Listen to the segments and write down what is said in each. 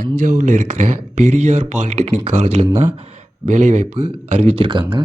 தஞ்சாவூரில் இருக்கிற பெரியார் பாலிடெக்னிக் காலேஜ்லேருந்து தான் வேலைவாய்ப்பு அறிவித்திருக்காங்க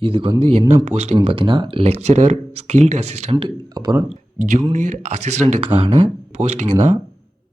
இதுக்கு வந்து என்ன போஸ்டிங் பார்த்தீங்கன்னா லெக்சரர் ஸ்கில்டு அசிஸ்டண்ட் அப்புறம் ஜூனியர் அசிஸ்டண்ட்டுக்கான போஸ்டிங் தான்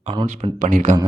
அனௌன்ஸ்மெண்ட் பண்ணியிருக்காங்க.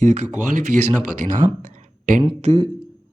இதுக்கு குவாலிஃபிகேஷனாக பார்த்தீங்கன்னா டென்த்து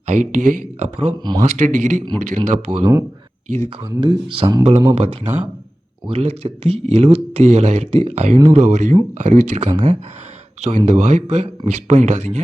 ஐடிஐ அப்புறம் மாஸ்டர் டிகிரி முடிச்சிருந்தா போதும். இதுக்கு வந்து சம்பளமாக பார்த்திங்கன்னா ஒரு லட்சத்தி எழுபத்தி ஏழாயிரத்தி ஐநூறு வரையும் அறிவிச்சிருக்காங்க. ஸோ இந்த வாய்ப்பை மிஸ் பண்ணிடாதீங்க.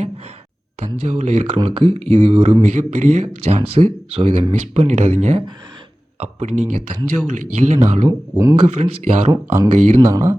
தஞ்சாவூரில் இருக்கிறவங்களுக்கு இது ஒரு மிகப்பெரிய சான்ஸு ஸோ இதை மிஸ் பண்ணிடாதீங்க. அப்படி நீங்கள் தஞ்சாவூரில் இல்லைனாலும் உங்கள் ஃப்ரெண்ட்ஸ் யாரும் அங்கே இருந்தாங்கன்னா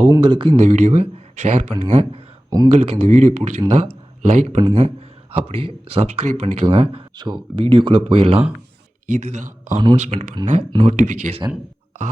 அவங்களுக்கு இந்த வீடியோவை ஷேர் பண்ணுங்கள் உங்களுக்கு இந்த வீடியோ பிடிச்சிருந்தா லைக் பண்ணுங்கள் அப்படியே சப்ஸ்கிரைப் பண்ணிக்கோங்க. ஸோ வீடியோக்குள்ளே போயிடலாம். இதுதான் அனௌன்ஸ்மெண்ட் பண்ண நோட்டிஃபிகேஷன்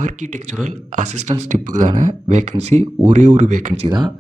ஆர்கிடெக்சரல் அசிஸ்டன்ஸ் டிப்புக்கு தானே வேக்கன்சி ஒரே ஒரு வேக்கன்சி தான்.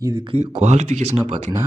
இதுக்கு குவாலிஃபிகேஷனாக பார்த்தீங்கன்னா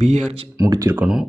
பிஆர்ச் முடிச்சிருக்கணும்.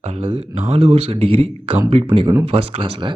அல்லது நாலு வருஷம் டிகிரி கம்ப்ளீட் பண்ணிக்கணும் ஃபஸ்ட் கிளாஸில்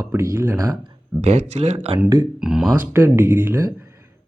அப்படி இல்லைன்னா பேச்சுலர் அண்டு மாஸ்டர் டிகிரியில்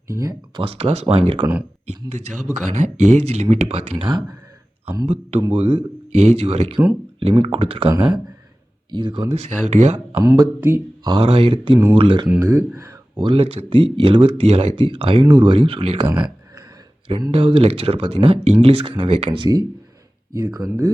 நீங்கள் ஃபஸ்ட் கிளாஸ் வாங்கியிருக்கணும். இந்த ஜாபுக்கான ஏஜ் லிமிட் பார்த்தீங்கன்னா ஐம்பத்தொம்போது ஏஜ் வரைக்கும் லிமிட் கொடுத்துருக்காங்க. இதுக்கு வந்து சேலரியாக ஐம்பத்தி ஆறாயிரத்தி நூறுலேருந்து ஒரு லட்சத்தி எழுபத்தி ஏழாயிரத்தி ஐநூறு வரையும் சொல்லியிருக்காங்க. ரெண்டாவது லெக்சரர் பார்த்திங்கன்னா இங்கிலீஷ்க்கான வேக்கன்சி இதுக்கு வந்து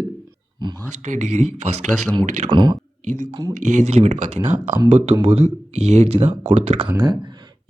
மாஸ்டர் டிகிரி ஃபஸ்ட் கிளாஸில் முடிச்சிருக்கணும். இதுக்கும் ஏஜ் லிமிட் பார்த்திங்கன்னா ஐம்பத்தொம்போது ஏஜ் தான் கொடுத்துருக்காங்க.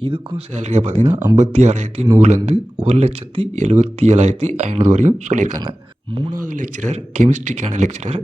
இதுக்கும் சேலரியாக பார்த்திங்கன்னா ஐம்பத்தி ஆறாயிரத்தி நூறுலேருந்து ஒரு லட்சத்தி எழுபத்தி ஏழாயிரத்தி ஐநூறு வரையும் சொல்லியிருக்காங்க. மூணாவது லெக்சரர் கெமிஸ்ட்ரிக்கான லெக்சரர்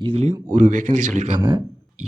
இதுலேயும் ஒரு வேக்கன்சி சொல்லியிருக்காங்க.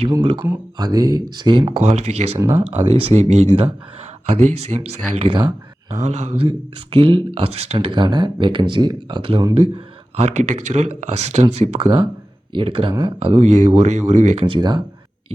இவங்களுக்கும் அதே சேம் குவாலிஃபிகேஷன் தான் அதே சேம் ஏஜ் தான் அதே சேம் சேல்ரி தான். நாலாவது ஸ்கில் அசிஸ்டண்ட்டுக்கான வேக்கன்சி அதில் வந்து ஆர்கிடெக்சரல் அசிஸ்டன்ஷிப்புக்கு தான் எடுக்கிறாங்க. அதுவும் ஒரே ஒரு வேக்கன்சி தான்.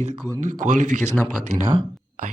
இதுக்கு வந்து குவாலிஃபிகேஷனாக பார்த்தீங்கன்னா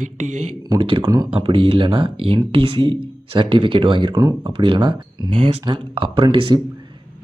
ஐடிஐ முடிச்சிருக்கணும். அப்படி இல்லைன்னா என்டிசி சர்டிஃபிகேட் வாங்கியிருக்கணும் அப்படி இல்லைன்னா நேஷ்னல் அப்ரெண்டிஸ்ஷிப்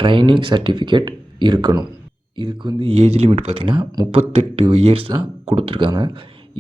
ட்ரைனிங் சர்டிஃபிகேட் இருக்கணும். இதுக்கு வந்து ஏஜ் லிமிட் பார்த்திங்கன்னா முப்பத்தெட்டு இயர்ஸ் தான் கொடுத்துருக்காங்க.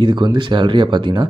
இதுக்கு வந்து சேலரியாக பார்த்தீங்கன்னா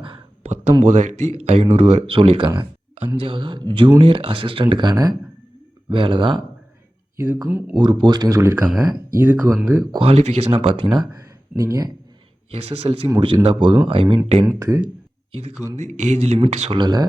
பத்தொம்போதாயிரத்தி ஐநூறு வரை சொல்லியிருக்காங்க. அஞ்சாவதாக ஜூனியர் அசிஸ்டண்ட்டுக்கான வேலை தான் இதுக்கும் ஒரு போஸ்டிங் சொல்லியிருக்காங்க இதுக்கு வந்து குவாலிஃபிகேஷனாக பார்த்தீங்கன்னா நீங்கள் எஸ்எஸ்எல்சி முடிச்சிருந்தா போதும். ஐ மீன் டென்த்து இதுக்கு வந்து ஏஜ் லிமிட் சொல்லலை.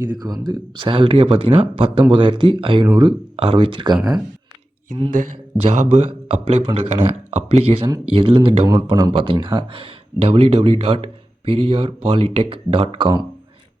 இதுக்கு வந்து சேலரியாக பார்த்தீங்கன்னா பத்தொம்போதாயிரத்தி ஐநூறு ஆரம்பிச்சிருக்காங்க இந்த ஜாபை அப்ளை பண்ணுறதுக்கான அப்ளிகேஷன் எதுலேருந்து டவுன்லோட் பண்ணணும்னு பார்த்தீங்கன்னா W W dot Periyar polytech dot com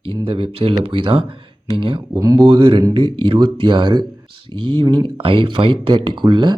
இந்த வெப்சைட்டில் போய் தான் நீங்கள் ஒம்பது ரெண்டு இருபத்தி ஆறு ஈவினிங் ஐ ஃபைவ் தேர்ட்டிக்குள்ளே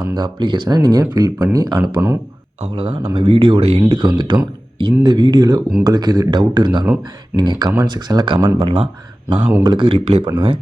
அந்த அப்ளிகேஷனை நீங்கள் ஃபில் பண்ணி அனுப்பணும். அவ்வளோதான் நம்ம வீடியோவோட எண்டுக்கு வந்துட்டோம். இந்த வீடியோவில் உங்களுக்கு எது டவுட் இருந்தாலும் நீங்கள் கமெண்ட் செக்ஷனில் கமெண்ட் பண்ணலாம். நான் உங்களுக்கு ரிப்ளை பண்ணுவேன்.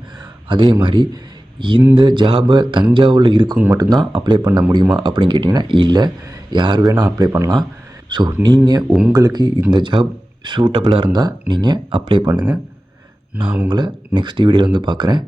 அதே மாதிரி இந்த ஜாபை தஞ்சாவூரில் இருக்கவங்க மட்டும்தான் அப்ளை பண்ண முடியுமா அப்படின்னு கேட்டிங்கன்னா இல்லை. யார் வேணால் அப்ளை பண்ணலாம். ஸோ நீங்கள் உங்களுக்கு இந்த ஜாப் சூட்டபுளாக இருந்தால் நீங்கள் அப்ளை பண்ணுங்கள் நான் உங்களை நெக்ஸ்ட் வீடியோவில் வந்து பார்க்குறேன்.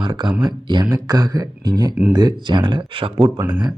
மறக்காமல் எனக்காக நீங்கள் இந்த சேனலை சப்போர்ட் பண்ணுங்கள்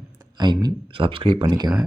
ஐ மீன் சப்ஸ்கிரைப் பண்ணிக்கோங்க.